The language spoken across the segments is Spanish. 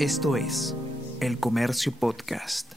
Esto es El Comercio Podcast.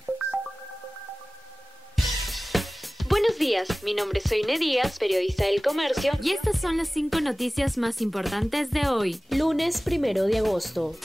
Buenos días, mi nombre es Soine Díaz, periodista del Comercio, y estas son las cinco noticias más importantes de hoy, lunes primero de agosto.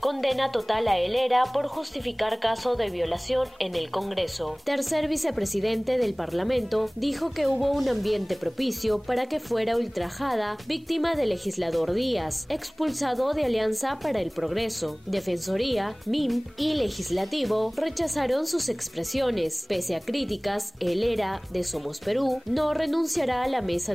Condena total a Helera por justificar caso de violación en el Congreso. Tercer vicepresidente del Parlamento dijo que hubo un ambiente propicio para que fuera ultrajada víctima del legislador Díaz, expulsado de Alianza para el Progreso. Defensoría, MIM y Legislativo rechazaron sus expresiones. Pese a críticas, Helera de Somos Perú no renunciará a la mesa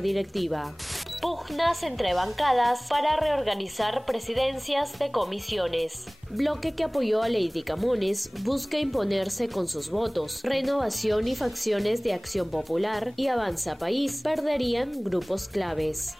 directiva pugnas entre bancadas para reorganizar presidencias de comisiones. Bloque que apoyó a Lady Camones busca imponerse con sus votos. Renovación y facciones de Acción Popular y Avanza País perderían grupos claves.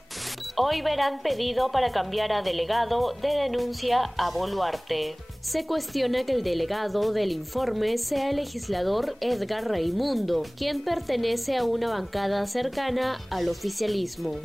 Hoy verán pedido para cambiar a delegado de denuncia a Boluarte. Se cuestiona que el delegado del informe sea el legislador Edgar Raimundo, quien pertenece a una bancada cercana al oficialismo.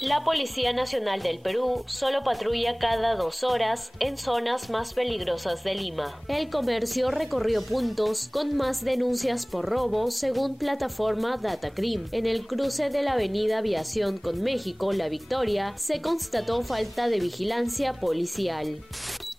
La Policía Nacional del Perú solo patrulla cada dos horas en zonas más peligrosas de Lima. El comercio recorrió puntos con más denuncias por robo según plataforma Datacrim. En el cruce de la avenida Aviación con México, La Victoria, se constató falta de vigilancia policial.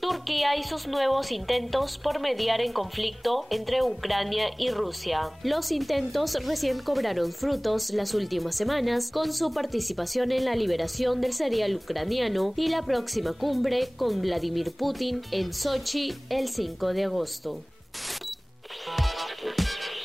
Turquía y sus nuevos intentos por mediar en conflicto entre Ucrania y Rusia. Los intentos recién cobraron frutos las últimas semanas con su participación en la liberación del cereal ucraniano y la próxima cumbre con Vladimir Putin en Sochi el 5 de agosto.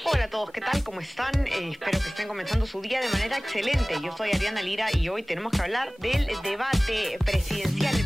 Hola a todos, ¿qué tal? ¿Cómo están? Eh, espero que estén comenzando su día de manera excelente. Yo soy Ariana Lira y hoy tenemos que hablar del debate presidencial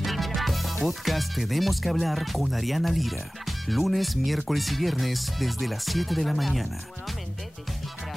podcast Tenemos que hablar con Ariana Lira. Lunes, miércoles y viernes desde las 7 de la mañana.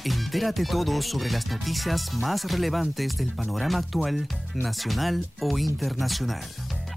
Entérate todo sobre las noticias más relevantes del panorama actual, nacional o internacional.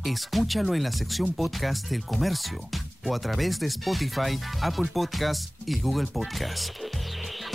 Escúchalo en la sección podcast del comercio o a través de Spotify, Apple Podcast y Google Podcast.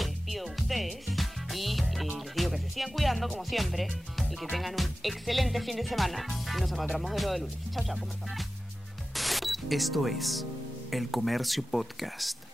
Les pido a ustedes y les digo que se sigan cuidando como siempre y que tengan un excelente fin de semana. Nos encontramos de de lunes. Chao, chao, ¿cómo Esto es El Comercio Podcast.